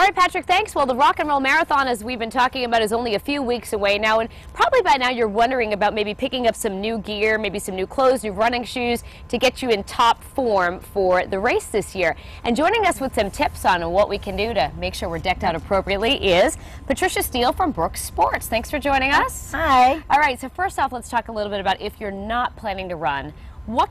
All right, Patrick, thanks. Well, the Rock and Roll Marathon, as we've been talking about, is only a few weeks away now, and probably by now you're wondering about maybe picking up some new gear, maybe some new clothes, new running shoes to get you in top form for the race this year. And joining us with some tips on what we can do to make sure we're decked out appropriately is Patricia Steele from Brooks Sports. Thanks for joining us. Hi. All right, so first off, let's talk a little bit about if you're not planning to run, what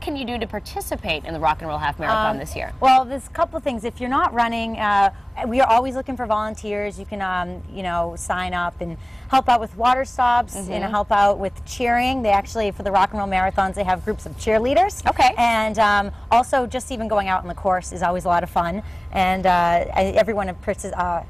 can you do to participate in the Rock and Roll Half Marathon Um, this year? Well, there's a couple of things. If you're not running, uh, we are always looking for volunteers. You can, um, you know, sign up and help out with water stops and Mm-hmm. help out with cheering. They actually, for the rock and roll marathons, they have groups of cheerleaders. Okay. And um, also, just even going out on the course is always a lot of fun. And uh, everyone, uh,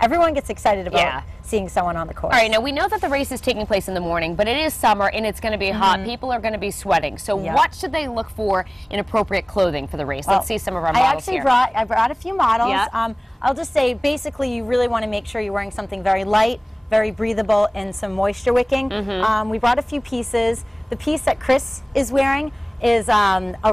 everyone gets excited about Yeah. seeing someone on the course. All right, now we know that the race is taking place in the morning, but it is summer and it's going to be hot. People are going to be sweating. So. Yeah. What should they look for in appropriate clothing for the race? Let's see some of our I models actually here. brought I brought a few models. Yeah. Um, I'll just say basically you really want to make sure you're wearing something very light, very breathable, and some moisture wicking. Mm-hmm. Um, we brought a few pieces. The piece that Chris is wearing is um, a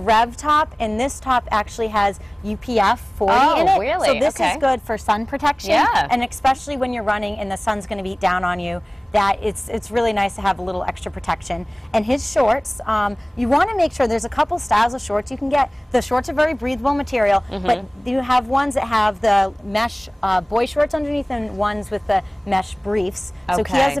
Rev top, and this top actually has UPF 40 Oh, in it. really? So this Okay. is good for sun protection. Yeah. And especially when you're running and the sun's going to beat down on you, that it's it's really nice to have a little extra protection. And his shorts, um, you want to make sure there's a couple styles of shorts you can get. The shorts are very breathable material, Mm-hmm. but you have ones that have the mesh uh, boy shorts underneath and ones with the mesh briefs. Okay. So he has the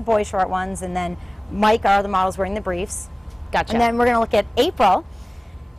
boy short ones, and then Mike are the models wearing the briefs. Gotcha. And then we're going to look at April.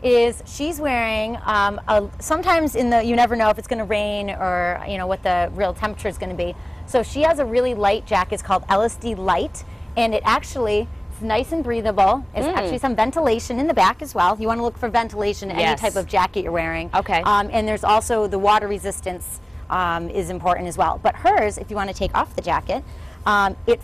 Is she's wearing um, a, sometimes in the you never know if it's going to rain or you know what the real temperature is going to be. So she has a really light jacket. It's called LSD Lite, and it actually it's nice and breathable. It's Mm. actually some ventilation in the back as well. You want to look for ventilation in Yes. any type of jacket you're wearing. Okay. Um, and there's also the water resistance um, is important as well. But hers, if you want to take off the jacket, um, it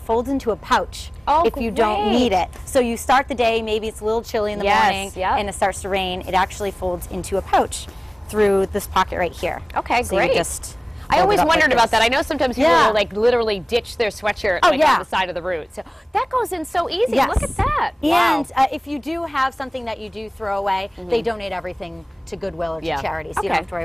folds into a pouch Oh, if you don't need it. So you start the day, maybe it's a little chilly in the Yes, morning, yep. and it starts to rain. It actually folds into a pouch through this pocket right here. Okay, so great. just I always up like wondered about that. I know sometimes people Yeah. will like literally ditch their sweatshirt Oh, like yeah. on the side of the route. So that goes in so easy. Yes. Look at that. And wow. Mm-hmm. uh, if you do have something that you do throw away, they donate everything to Goodwill or to Yeah. charity, so you don't have to worry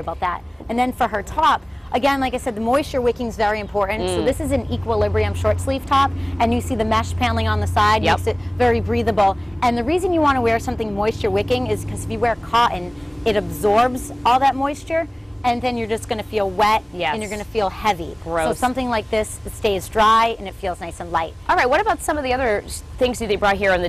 about that. And then for her top, again, like I said, the moisture wicking is very important. Mm. So this is an equilibrium short sleeve top, and you see the mesh paneling on the side Yep. makes it very breathable. And the reason you want to wear something moisture wicking is because if you wear cotton, it absorbs all that moisture. And then you're just going to feel wet, Yes. and you're going to feel heavy. So something like this stays dry and it feels nice and light. All right, what about some of the other things that they brought here on the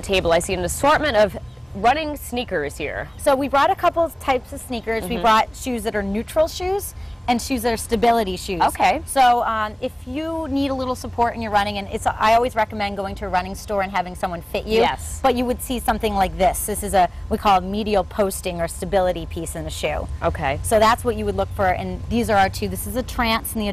table? I see an assortment of running sneakers here. So we brought a couple of types of sneakers. Mm-hmm. We brought shoes that are neutral shoes and shoes that are stability shoes. Okay. So um, if you need a little support in your running, and it's I always recommend going to a running store and having someone fit you. Yes. But you would see something like this. This is a we call a medial posting or stability piece in the shoe. Okay. So that's what you would look for, and these are our two. This is a trance and the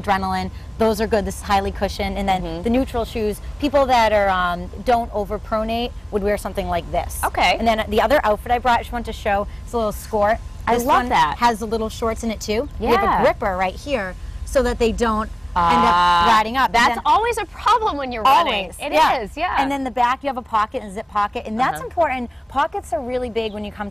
Adrenaline. Those are good. This is highly cushioned, and then Mm-hmm. the neutral shoes. People that are um, don't overpronate would wear something like this. Okay. And then the other outfit I brought, I just want to show, it's a little skirt. I This love one that. Has the little shorts in it too. Yeah. We have a gripper right here, so that they don't end Ah, up riding up. That's then- always a problem when you're running. Always. It yeah. is, yeah. And then the back, you have a pocket and zip pocket, and that's Uh-huh. important. Pockets are really big when you come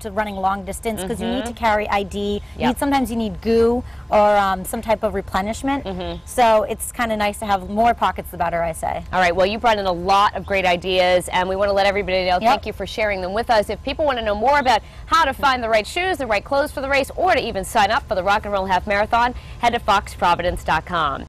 to running long distance because you need to carry ID. You Mm-hmm. Need, sometimes you need goo or um, some type of replenishment. Mm-hmm. So it's kind of nice to have more pockets, the better, I say. All right, well, you brought in a lot of great ideas, and we want to let everybody know thank you for sharing them with us. If people want to know more about how to find the right shoes, the right clothes for the race, or to even sign up for the Rock and Roll Half Marathon, head to foxprovidence.com.